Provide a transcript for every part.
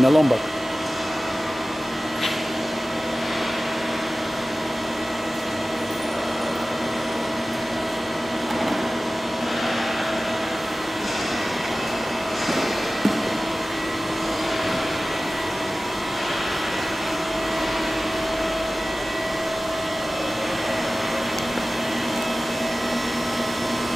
na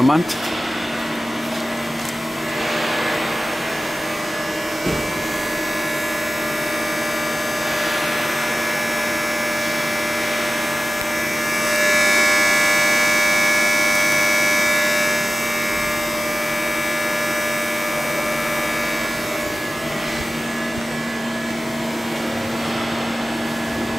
a month.